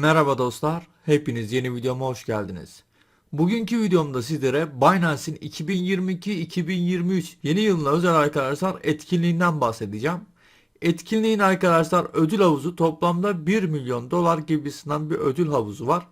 Merhaba dostlar, hepiniz yeni videoma hoş geldiniz. Bugünkü videomda sizlere Binance'in 2022-2023 yeni yılına özel arkadaşlar etkinliğinden bahsedeceğim. Etkinliğin arkadaşlar ödül havuzu toplamda 1 milyon dolar gibisinden bir ödül havuzu var.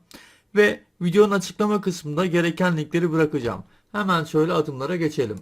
Ve videonun açıklama kısmında gereken linkleri bırakacağım. Hemen şöyle adımlara geçelim.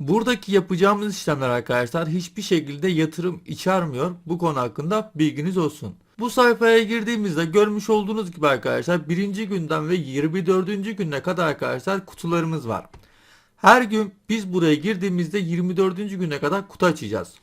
Buradaki yapacağımız işlemler arkadaşlar hiçbir şekilde yatırım içermiyor. Bu konu hakkında bilginiz olsun. Bu sayfaya girdiğimizde görmüş olduğunuz gibi arkadaşlar birinci günden ve 24. güne kadar arkadaşlar kutularımız var. Her gün biz buraya girdiğimizde 24. güne kadar kutu açacağız.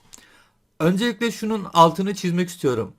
Öncelikle şunun altını çizmek istiyorum.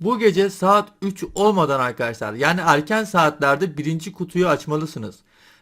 Bu gece saat 3 olmadan arkadaşlar yani erken saatlerde birinci kutuyu açmalısınız.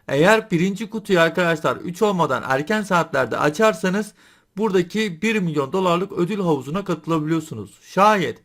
Eğer birinci kutuyu arkadaşlar 3 olmadan erken saatlerde açarsanız buradaki 1 milyon dolarlık ödül havuzuna katılabiliyorsunuz. Şayet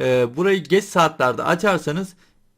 e, burayı geç saatlerde açarsanız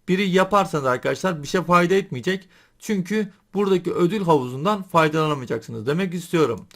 biri yaparsanız arkadaşlar bir şey fayda etmeyecek. Çünkü buradaki ödül havuzundan faydalanamayacaksınız demek istiyorum.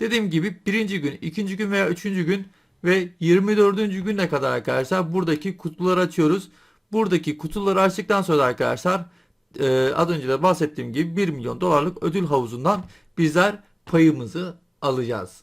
Dediğim gibi birinci gün, ikinci gün veya üçüncü gün ve 24. güne kadar arkadaşlar buradaki kutuları açıyoruz. Buradaki kutuları açtıktan sonra arkadaşlar e, az önce de bahsettiğim gibi 1 milyon dolarlık ödül havuzundan bizler payımızı alacağız.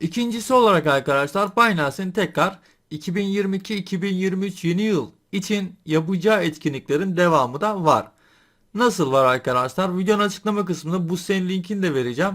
İkincisi olarak arkadaşlar Binance'in tekrar 2022-2023 yeni yıl için yapacağı etkinliklerin devamı da var. Nasıl var arkadaşlar? Videonun açıklama kısmında bu senin linkini de vereceğim.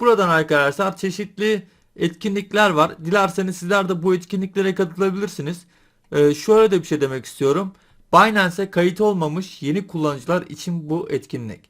Buradan arkadaşlar çeşitli etkinlikler var. Dilerseniz sizler de bu etkinliklere katılabilirsiniz. Ee, şöyle de bir şey demek istiyorum. Binance'e kayıt olmamış yeni kullanıcılar için bu etkinlik.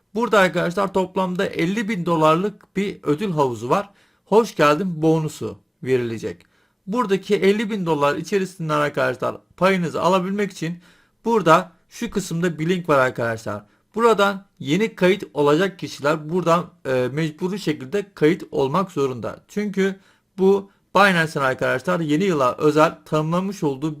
Burada arkadaşlar toplamda 50 bin dolarlık bir ödül havuzu var. Hoş geldin bonusu verilecek. Buradaki 50 bin dolar içerisinden arkadaşlar payınızı alabilmek için burada şu kısımda bir link var arkadaşlar. Buradan yeni kayıt olacak kişiler buradan e, mecburi şekilde kayıt olmak zorunda. Çünkü bu Binance'ın arkadaşlar yeni yıla özel tanımlamış olduğu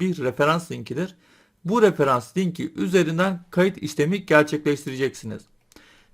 bir referans linkidir. Bu referans linki üzerinden kayıt işlemi gerçekleştireceksiniz.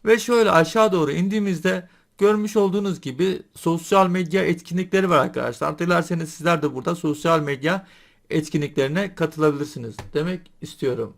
Ve şöyle aşağı doğru indiğimizde görmüş olduğunuz gibi sosyal medya etkinlikleri var arkadaşlar. Dilerseniz sizler de burada sosyal medya etkinliklerine katılabilirsiniz demek istiyorum.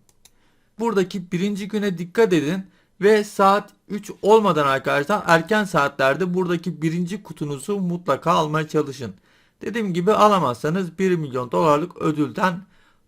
Buradaki birinci güne dikkat edin ve saat 3 olmadan arkadaşlar erken saatlerde buradaki birinci kutunuzu mutlaka almaya çalışın. Dediğim gibi alamazsanız 1 milyon dolarlık ödülden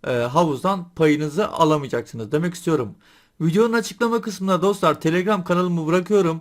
e, havuzdan payınızı alamayacaksınız demek istiyorum. Videonun açıklama kısmına dostlar Telegram kanalımı bırakıyorum.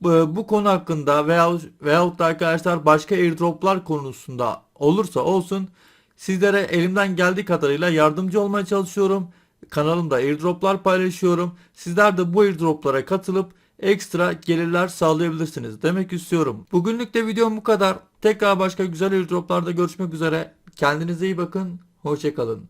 Bu, konu hakkında veya veyahut da arkadaşlar başka airdroplar konusunda olursa olsun sizlere elimden geldiği kadarıyla yardımcı olmaya çalışıyorum. Kanalımda airdroplar paylaşıyorum. Sizler de bu airdroplara katılıp ekstra gelirler sağlayabilirsiniz demek istiyorum. Bugünlük de videom bu kadar. Tekrar başka güzel airdroplarda görüşmek üzere. Kendinize iyi bakın. Hoşçakalın.